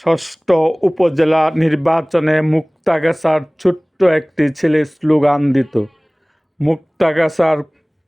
ষষ্ঠ উপজেলা নির্বাচনে মুক্তাগাছার ছোট্ট একটি ছেলে স্লোগান দিত। মুক্তাগাছার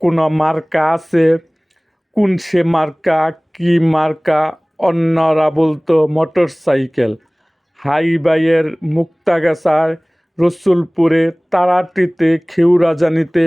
কোনো মার্কা আছে? কোন সে মার্কা? কি মার্কা? অন্যরা বলতো মোটর সাইকেল হাই বাইয়ের মুক্তাগাছায় রসুলপুরে তারাটিতে খেউরাজানিতে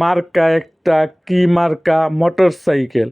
মার্কা একটা কি মার্কা? মোটর সাইকেল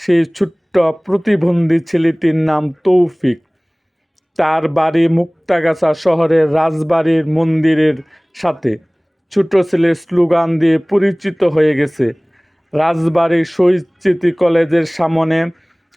সেই ছোট্ট প্রতিবন্ধী ছেলেটির নাম তৌফিক। তার বাড়ি মুক্তাগাছা শহরের রাজবাড়ির মন্দিরের সাথে। ছোট ছেলে স্লোগান দিয়ে পরিচিত হয়ে গেছে। রাজবাড়ির শহীদ কলেজের সামনে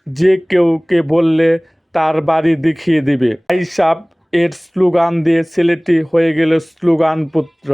যে কেউ কে বললে তার বাড়ি দেখিয়ে দিবে। আইসাব এর স্লোগান দিয়ে ছেলেটি হয়ে গেল স্লোগান পুত্র।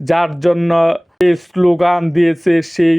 যার জন্য এই স্লোগান দিয়েছে সেই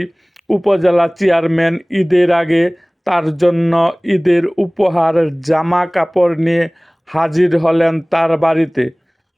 উপজেলা চেয়ারম্যান ঈদের আগে তার জন্য ঈদের উপহার, জামা কাপড় নিয়ে হাজির হলেন তার বাড়িতে।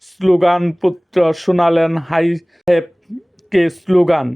স্লোগান পুত্র শোনালেন হাই সাহেবকে স্লোগান।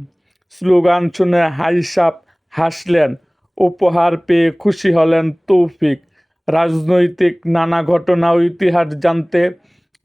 স্লোগান শুনে হাই সাপ হাসলেন, উপহার পেয়ে খুশি হলেন তৌফিক। রাজনৈতিক নানা ঘটনা ইতিহাস জানতে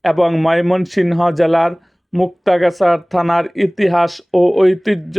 এবং ময়মনসিংহ জেলার মুক্তাগাছার থানার ইতিহাস ও ঐতিহ্য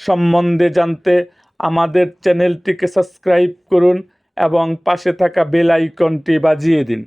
সম্বন্ধে জানতে আমাদের চ্যানেলটিকে সাবস্ক্রাইব করুন এবং পাশে থাকা বেল আইকনটি বাজিয়ে দিন।